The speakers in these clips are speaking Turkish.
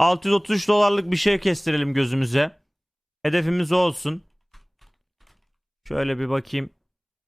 633 dolarlık bir şey kestirelim gözümüze. Hedefimiz o olsun. Şöyle bir bakayım.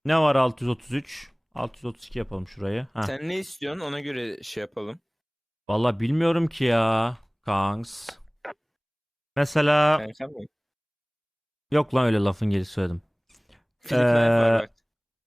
Ne var 633? 632 yapalım şurayı. Ha. Sen ne istiyorsun ona göre şey yapalım. Vallahi bilmiyorum ki ya. Kanks. Mesela mı? yok lan öyle lafın gelişi söyledim. Philip Knife var Ee, bak.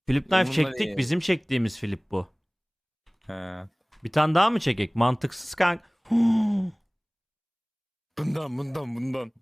Flip Knife çektik. iyi. Bizim çektiğimiz Flip bu. Ha. Bir tane daha mı çekek? Mantıksız kank. Bundan bundan bundan.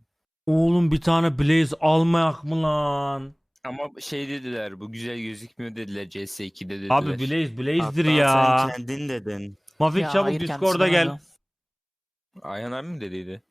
Oğlum bir tane Blaze almayak mı lan? Ama şey dediler bu güzel gözükmüyor dediler CS2'de dediler. Abi Blaze Blaze'dir Hatta ya. sen kendin dedin. Mafik Ya çabuk hayır, Discord'a kendisi gel. Ayhan abi mi dediydi?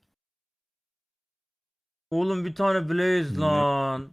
Oğlum bir tane Blaze Ne? lan.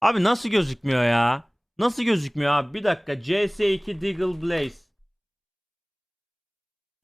Abi nasıl gözükmüyor ya? Nasıl gözükmüyor abi? Bir dakika. CS2 Deagle Blaze.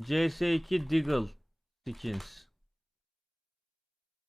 CS2 Deagle Skins.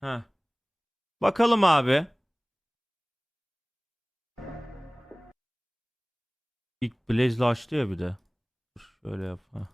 Heh. Bakalım abi. İlk Blaze'le açtı ya bir de. Dur şöyle yap. Ha.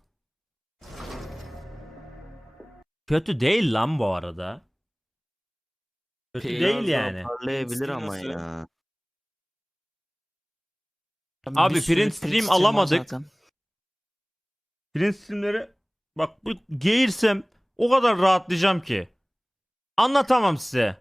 Kötü değil lan bu arada. Kötü değil Biraz daha yani. Parlayabilir ama nasıl? ya. Abi bir sürü print stream var alamadık. zaten. Print streamleri bak bu geğirsem o kadar rahatlayacağım ki. Anlatamam size.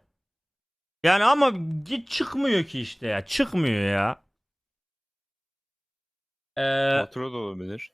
Yani ama git çıkmıyor ki işte ya. Çıkmıyor ya. Ee, Patro da olabilir.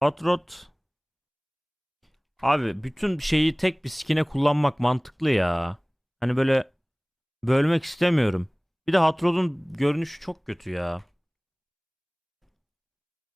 Hot Rod. Abi bütün şeyi tek bir skine kullanmak mantıklı ya. Hani böyle bölmek istemiyorum. Bir de Hot Rod'un görünüşü çok kötü ya.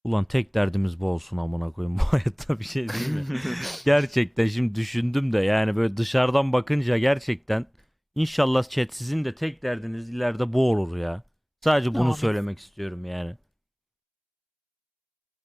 Ulan tek derdimiz bu olsun amına koyayım bu hayatta bir şey değil mi? gerçekten şimdi düşündüm de yani böyle dışarıdan bakınca gerçekten inşallah chat sizin de tek derdiniz ileride bu olur ya. Sadece bunu Amin. söylemek istiyorum yani.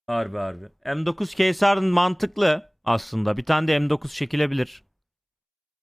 Harbi harbi. M9 Caesar'ın mantıklı aslında. Bir tane de M9 çekilebilir.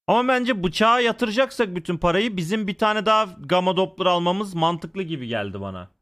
Ama bence bıçağa yatıracaksak bütün parayı bizim bir tane daha Gamma Doppler almamız mantıklı gibi geldi bana.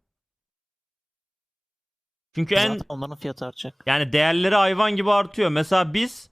Çünkü en Zaten onların fiyatı artacak. yani değerleri hayvan gibi artıyor. Mesela biz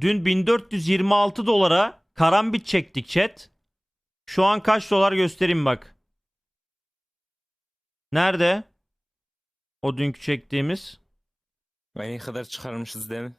dün 1426 dolara karambit çektik chat. Şu an kaç dolar göstereyim bak. Nerede? O dünkü çektiğimiz. Ay ne kadar çıkarmışız değil mi?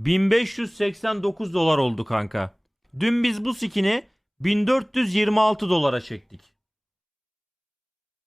1589 dolar oldu kanka. Dün biz bu skin'i 1426 dolara çektik.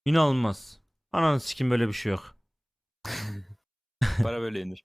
İnanılmaz. Ananı sikim böyle bir şey yok. Para böyle inir.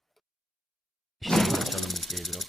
İşte açalım bir airdrop.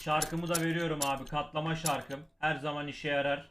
Şarkımı da veriyorum abi. Katlama şarkım. Her zaman işe yarar.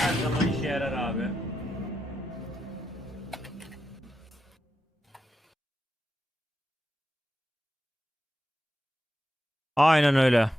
Her zaman işe yarar abi. Aynen öyle.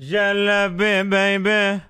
Jalebi baby.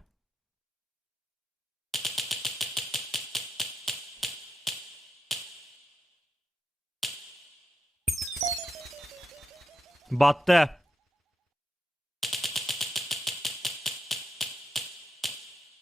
Battı.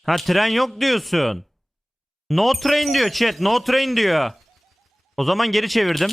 Ha tren yok diyorsun. No train diyor chat. No train diyor. O zaman geri çevirdim.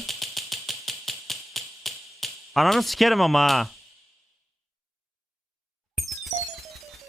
Ananı sikerim ama ha.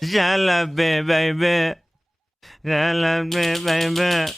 Jalebi baby. Jalebi baby.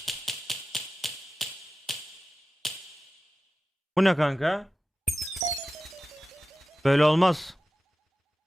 Bu ne kanka? Böyle olmaz.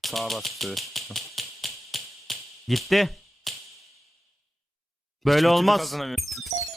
Sağa bastı. Gitti. Böyle olmaz.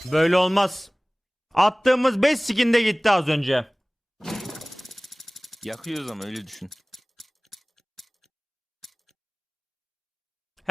Böyle olmaz. Attığımız 5 skin de gitti az önce. Yakıyoruz ama öyle düşün.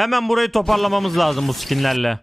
Hemen burayı toparlamamız lazım bu skinlerle.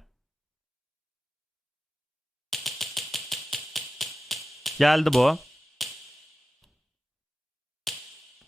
Geldi bu.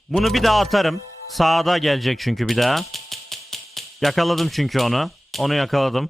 Bunu bir daha atarım. Sağda gelecek çünkü bir daha. Yakaladım çünkü onu. Onu yakaladım.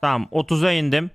Tamam 30'a indim.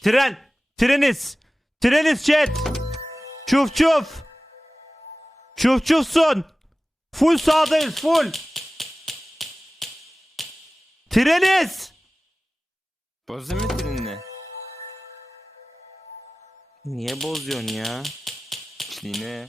Tren. Treniz. Treniz chat. Çuf çuf. Çuf çufsun. Full sağdayız full. Treniz. Bozdun mu trenini? Niye bozuyorsun ya? Yine.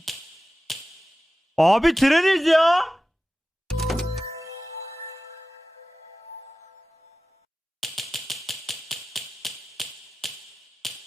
Abi treniz ya.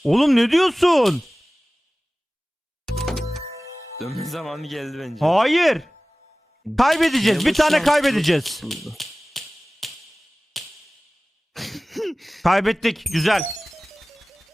Oğlum ne diyorsun? Dönme zamanı geldi bence. Hayır. Kaybedeceğiz. Bir tane kaybedeceğiz. Kaybettik. Güzel.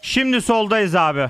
Şimdi soldayız abi.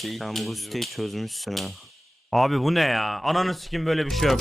Sen bu siteyi çözmüşsün ha. Abi bu ne ya? Ananı sikim böyle bir şey yok.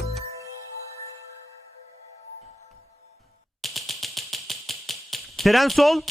Tren sol.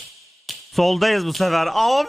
Soldayız bu sefer. Abi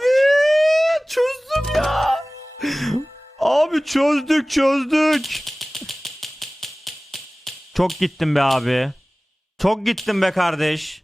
çözdüm ya. Abi çözdük çözdük. Çok gittim be abi. Çok gittim be kardeş.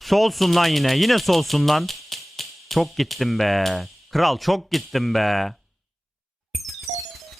Solsun lan yine. Yine solsun lan. Çok gittim be. Kral çok gittim be.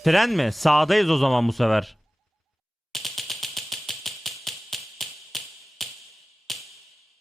Tren mi? Sağdayız o zaman bu sefer.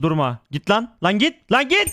Durma. Git lan. Lan git. Lan git.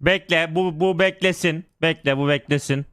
Bekle. Bu bu beklesin. Bekle bu beklesin.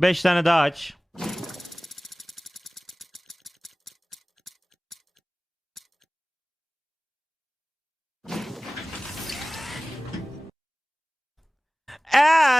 5 tane daha aç.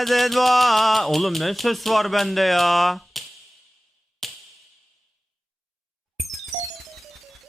Was. Oğlum ne ses var bende ya.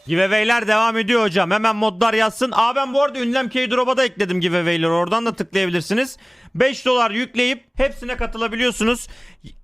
Giveaway'ler devam ediyor hocam. Hemen modlar yazsın. Aa ben bu arada ünlem K-Drop'a da ekledim giveaway'leri. Oradan da tıklayabilirsiniz. 5 dolar yükleyip hepsine katılabiliyorsunuz.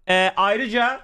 Ee, ayrıca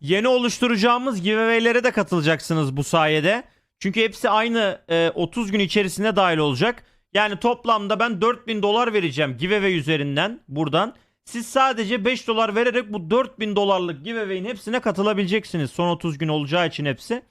yeni oluşturacağımız giveaway'lere de katılacaksınız bu sayede. Çünkü hepsi aynı e, 30 gün içerisinde dahil olacak. Yani toplamda ben 4000 dolar vereceğim giveaway üzerinden buradan. Siz sadece 5 dolar vererek bu 4000 dolarlık giveaway'in hepsine katılabileceksiniz. Son 30 gün olacağı için hepsi.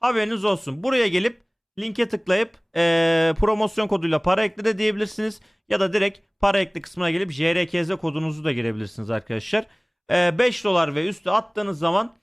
Haberiniz olsun. Buraya gelip linke tıklayıp eee, promosyon koduyla para ekle de diyebilirsiniz. Ya da direkt para ekle kısmına gelip JRKZ kodunuzu da girebilirsiniz arkadaşlar. Eee, 5 dolar ve üstü attığınız zaman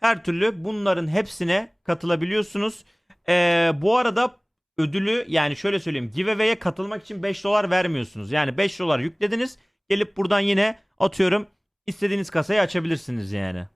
her türlü bunların hepsine katılabiliyorsunuz. Eee, bu arada ödülü yani şöyle söyleyeyim giveaway'e katılmak için 5 dolar vermiyorsunuz. Yani 5 dolar yüklediniz gelip buradan yine atıyorum istediğiniz kasayı açabilirsiniz yani.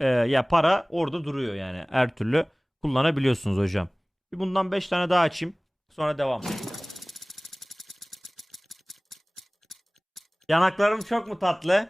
Eee, ya para orada duruyor yani her türlü kullanabiliyorsunuz hocam. Bir bundan 5 tane daha açayım. Sonra devam. Yanaklarım çok mu tatlı?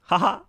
Haha.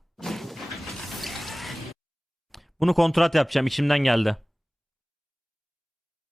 Bunu kontrat yapacağım. içimden geldi.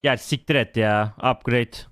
Gel siktir et ya. Upgrade.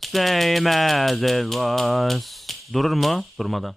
Same as it was. Durur mu? Durmadan.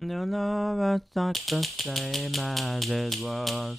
No, no, it's not the same as it was.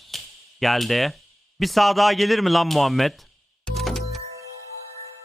Geldi. Bir sağ daha gelir mi lan Muhammed?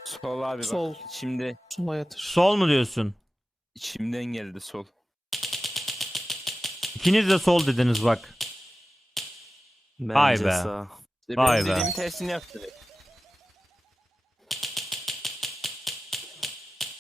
Sol abi bak. Sol. Şimdi Sola yatır. Sol mu diyorsun? içimden geldi sol. İkiniz de sol dediniz bak. Vay Bence be. sağ. İşte Vay benim be. dediğim tersini yaptı.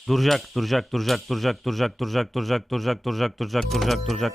Duracak, duracak, duracak, duracak, duracak, duracak, duracak, duracak, duracak, duracak, duracak, duracak.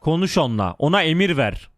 Konuş onunla. Ona emir ver.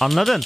Anladın?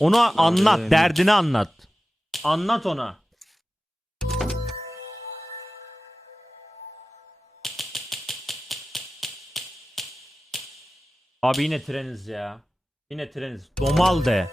Ona anlat, emir. derdini anlat. Anlat ona. Abi yine treniz ya. Yine treniz. Domal de.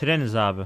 Treniz abi.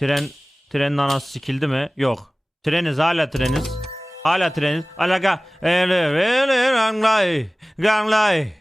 Tren trenin anası sikildi mi? Yok. Treniz hala treniz. Hala treniz. Alaga. Ganglay. Ganglay.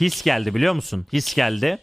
His geldi biliyor musun? His geldi.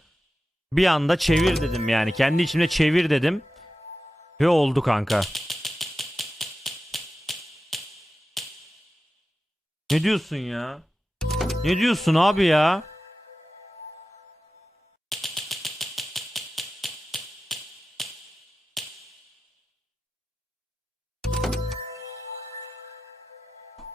Bir anda çevir dedim yani. Kendi içimde çevir dedim. Ve oldu kanka. Ne diyorsun ya? Ne diyorsun abi ya?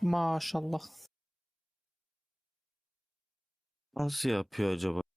Maşallah. Nasıl yapıyor acaba?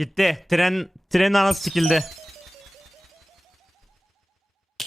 Gitti. Tren tren anası sikildi.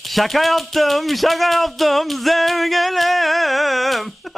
Şaka yaptım, şaka yaptım sevgilim.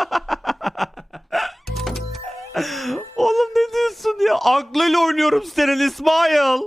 Oğlum ne diyorsun ya? Aklıyla oynuyorum senin İsmail.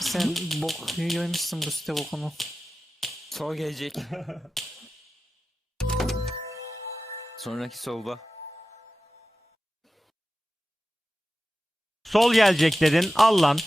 Sen bok yememişsin bu site bokunu. Sol gelecek. Sonraki solda. Sol gelecek dedin. Al lan.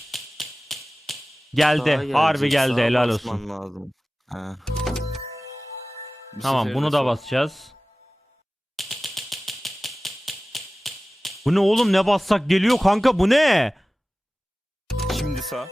Geldi. Sağa Harbi gelecek, geldi. sağa Helal basman olsun. Lazım. Ha. Bu Tamam sefer bunu da basacağız. Bu ne oğlum ne bassak geliyor kanka bu ne? Şimdi sağ.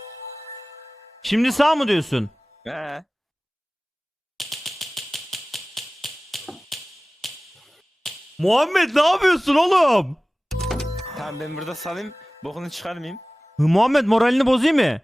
Şimdi sağ mı diyorsun? He. Muhammed ne yapıyorsun oğlum? Tamam ben burada salayım. Bokunu çıkarmayayım. Hı, Muhammed moralini bozayım mı?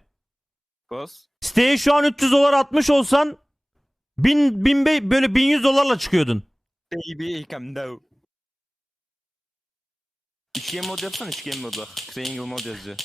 Boz. Siteye şu an 300 dolar atmış olsan 1000 bin be- böyle 1100 dolarla çıkıyordun. Baby come down. Üçgen mod yapsana üçgen mod bak. Triangle mod yazıyor.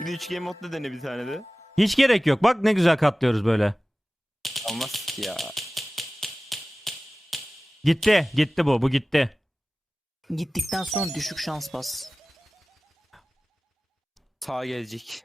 bir de üçgen mod da dene bir tane de. Hiç gerek yok. Bak ne güzel katlıyoruz böyle. Olmaz ki ya. Gitti. Gitti bu. Bu gitti. Gittikten sonra düşük şans bas. Sağ gelecek.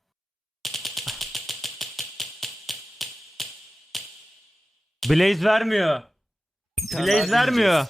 Blaze vermiyor. Tane Blaze daha vermiyor.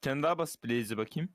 tane daha bas Blaze'e bakayım.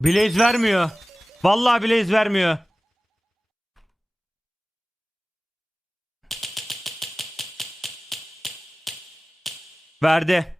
Blaze vermiyor. Vallahi Blaze vermiyor. Verdi.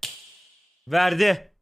Verdi.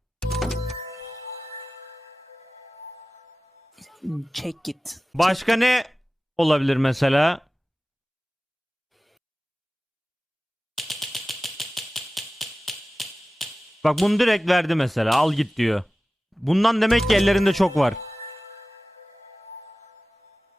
Çek git. Başka ne olabilir mesela? Bak bunu direkt verdi mesela. Al git diyor. Bundan demek ki ellerinde çok var.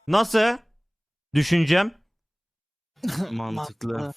Nasıl? Düşüncem. Mantıklı.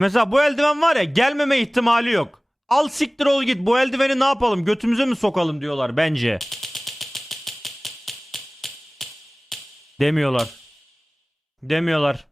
Mesela bu eldiven var ya gelmeme ihtimali yok. Al siktir ol git. Bu eldiveni ne yapalım? Götümüze mi sokalım diyorlar bence. Demiyorlar. Demiyorlar.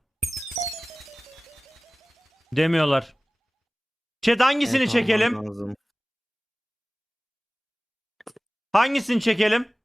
Demiyorlar. Chat hangisini çekelim? Hangisini çekelim?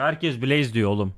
Herkes Blaze diyor oğlum.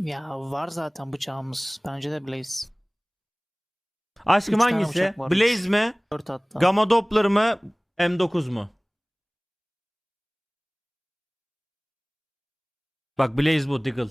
Ya var zaten bıçağımız. Bence de Blaze. Aşkım Üç tane hangisi? bıçak varmış. Blaze mi? 4 hatta. Gamma Doppler mı? M9 mu? Bak Blaze bu Diggle.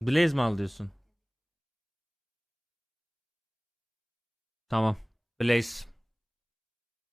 Blaze mi al diyorsun? Tamam. Blaze.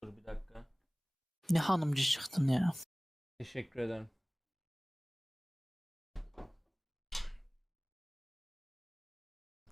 Dur bir dakika. ne hanımcı çıktın ya. Teşekkür ederim.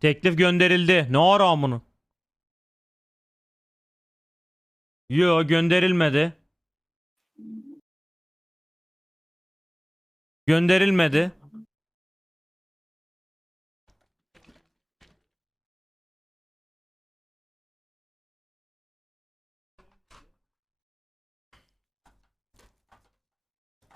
Teklif gönderildi. Ne ara amını? Yo gönderilmedi. Gönderilmedi.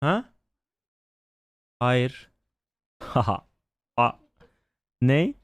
Ha? Hayır. Haha. Ne?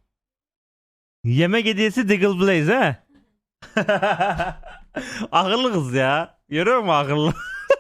Yemek hediyesi Diggle Blaze he? akıllı kız ya. Görüyor musun akıllı?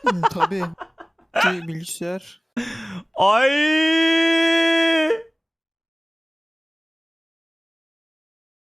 Hı, Tabii. Ki bilgisayar. Ay!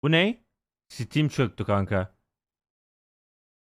Bu ne? Steam çöktü kanka.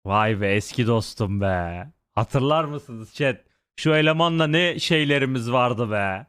Vay be eski dostum be. Hatırlar mısınız chat? Şu elemanla ne şeylerimiz vardı be.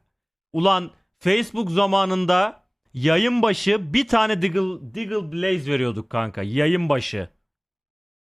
Ulan Facebook zamanında yayın başı bir tane Diggle, Diggle Blaze veriyorduk kanka. Yayın başı.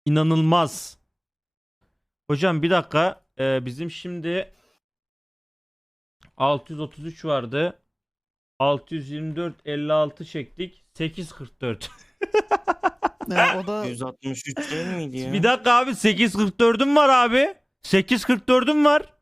İnanılmaz. Hocam bir dakika. Ee, bizim şimdi 633 vardı. 624 56 çektik. 844. Ee, o da 163 değil miydi ya? Bir dakika abi 844'üm var abi. 844'üm var.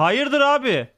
Hayırdır abi?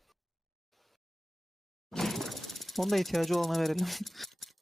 onun da ihtiyacı olana verelim.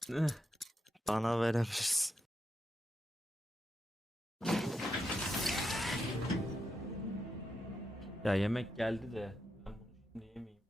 Bana verebilirsin. Ya yemek geldi de ben bunu şimdi yemeyeyim.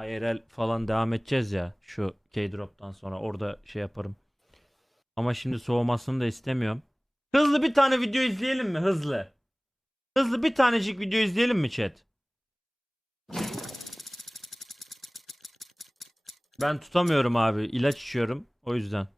IRL falan devam edeceğiz ya şu K-Drop'tan sonra orada şey yaparım. Ama şimdi soğumasını da istemiyorum. Hızlı bir tane video izleyelim mi? Hızlı. Hızlı bir tanecik video izleyelim mi chat? Ben tutamıyorum abi. İlaç içiyorum. O yüzden.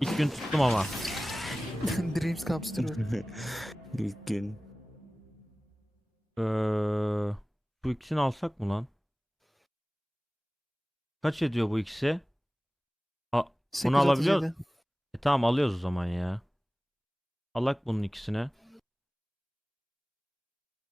İlk gün tuttum ama. Dreams comes true. İlk gün. Ee, bu ikisini alsak mı lan? Kaç ediyor bu ikisi? Bunu alabiliyor- 837. E tamam alıyoruz o zaman ya. Alak bunun ikisine.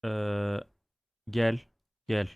Ee, gel. Gel.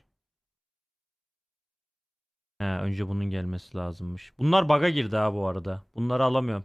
He, önce bunun gelmesi lazımmış. Bunlar bug'a girdi ha bu arada. Bunları alamıyorum.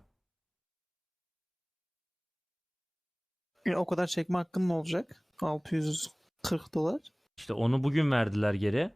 Yani o kadar çekme hakkın ne olacak? 640 dolar. İşte onu bugün verdiler geri.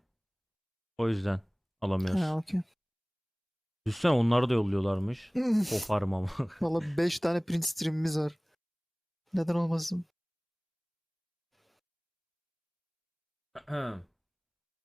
O yüzden alamıyoruz. Ha okey. Düşünsene onları da yolluyorlarmış. Koparım ama. Valla 5 tane print streamimiz var. Neden olmasın?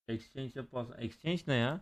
Exchange yaparsan. Exchange ne ya?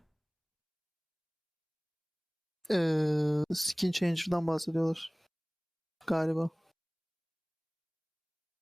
Ee, skin changer'dan bahsediyorlar. Galiba.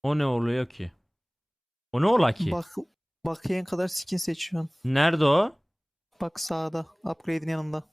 O ne oluyor ki? O ne ola ki? Bak bakıyan kadar skin seçiyorsun. Nerede o? Bak sağda. Upgrade'in yanında.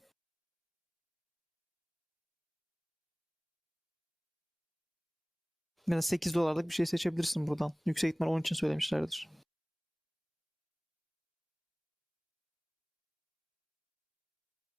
Yani 8 dolarlık bir şey seçebilirsin buradan. Yüksek ihtimal onun için söylemişlerdir.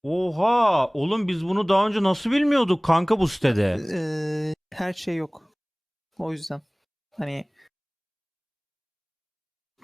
Oha! Oğlum biz bunu daha önce nasıl bilmiyorduk kanka bu sitede? Ee, her şey yok. O yüzden. Hani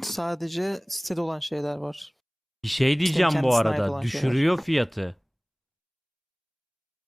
sadece sitede olan şeyler var. Bir şey diyeceğim bu kendisine ait arada. olan şeyler. Düşürüyor fiyatı.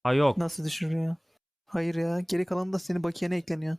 Ha yok. Nasıl düşürüyor? Hayır ya. Geri kalanı da senin bakiyene ekleniyor.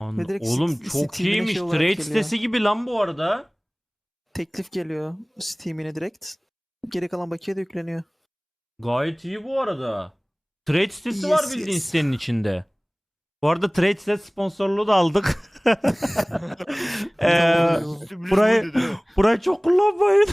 An- Ve direkt Oğlum Steam- çok iyiymiş. şey olarak Trade geliyor. sitesi gibi lan bu arada. Teklif geliyor Steam'ine direkt. Geri kalan bakiye de yükleniyor. Gayet iyi bu arada. Trade sitesi var Yes, bildiğin yes. sitenin içinde. Bu arada trade sitesi sponsorluğu da aldık. Eee, burayı burayı çok kullanmayın.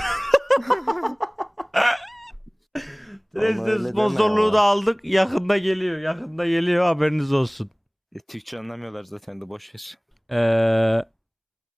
trade Vallahi öyle deme sponsorluğu da aldık. Yakında geliyor. Yakında geliyor. Haberiniz olsun. E, Türkçe anlamıyorlar zaten de boş ver. Eee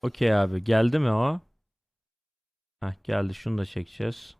Okey abi. Geldi mi o? Heh, geldi. Şunu da çekeceğiz.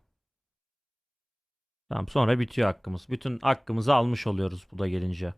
Tamam sonra bitiyor hakkımız. Bütün hakkımızı almış oluyoruz bu da gelince.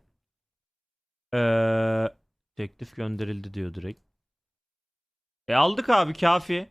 Eee teklif gönderildi diyor direkt. E aldık abi kafi.